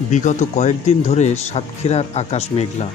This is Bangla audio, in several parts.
বিগত কয়েকদিন ধরে সাতক্ষীরার আকাশ মেঘলা।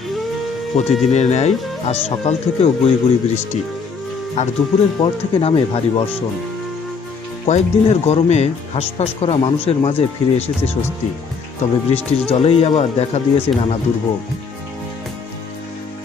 প্রতিদিনের ন্যায় আজ সকাল থেকেও গুঁড়ি গুঁড়ি বৃষ্টি, আর দুপুরের পর থেকে নামে ভারী বর্ষণ। কয়েকদিনের গরমে হাঁসফাঁস করা মানুষের মাঝে ফিরে এসেছে স্বস্তি, তবে বৃষ্টির জলেই আবার দেখা দিয়েছে নানা দুর্ভোগ।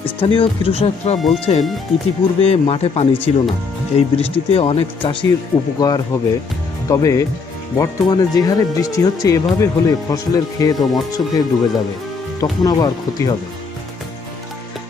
স্থানীয় কৃষকরা বলছেন, ইতিপূর্বে মাঠে পানি ছিল না। এই বৃষ্টিতে অনেক চাষির উপকার হবে, তবে বর্তমানে যে হারে বৃষ্টি হচ্ছে, এভাবে হলে ফসলের ক্ষেত ও মৎস্য ক্ষেত ডুবে যাবে। তখন আবার ক্ষতি হবে।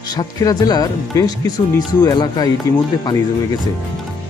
সাতক্ষীরা জেলার বেশ কিছু নিচু এলাকায় ইতিমধ্যে পানি জমে গেছে।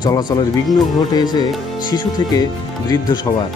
চলাচলের বিঘ্ন ঘটেছে শিশু থেকে বৃদ্ধ সবার।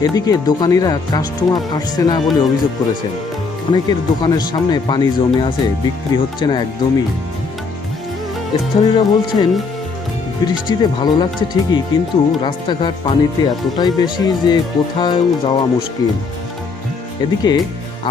এদিকে দোকানিরা কাস্টমার আসছে না বলে অভিযোগ করেছেন। অনেকের দোকানের সামনে পানি জমে আছে, বিক্রি হচ্ছে না একদমই। স্থানীয়রা বলছেন বৃষ্টিতে ভালো লাগছে ঠিকই, কিন্তু রাস্তাঘাট পানিতে এতটাই বেশি যে কোথাও যাওয়া মুশকিল। এদিকে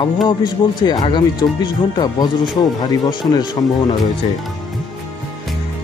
আবহাওয়া অফিস বলছে আগামী চব্বিশ ঘণ্টা বজ্রসহ ভারী বর্ষণের সম্ভাবনা রয়েছে।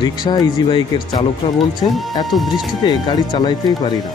রিক্সা ইজি বাইকের চালকরা বলছেন, এত বৃষ্টিতে গাড়ি চালাইতেই পারি না।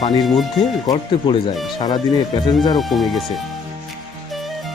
পানির মধ্যে গর্তে পড়ে যায়, সারাদিনে প্যাসেঞ্জারও কমে গেছে।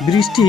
বৃষ্টি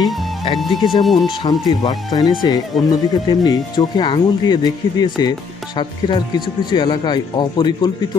একদিকে যেমন শান্তির বার্তা এনেছে, অন্যদিকে তেমনি চোখে আঙুল দিয়ে দেখিয়ে দিয়েছে সাতক্ষীরার কিছু কিছু এলাকায় অপরিকল্পিত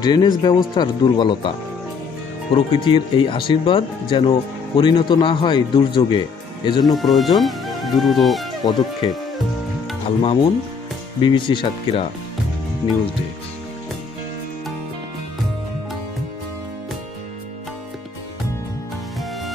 ড্রেনেজ ব্যবস্থার দুর্বলতা। প্রকৃতির এই আশীর্বাদ যেন পরিণত না হয় দুর্যোগে, এজন্য প্রয়োজন দ্রুত পদক্ষেপ। Al Mamun BBC Satkhira, news desk.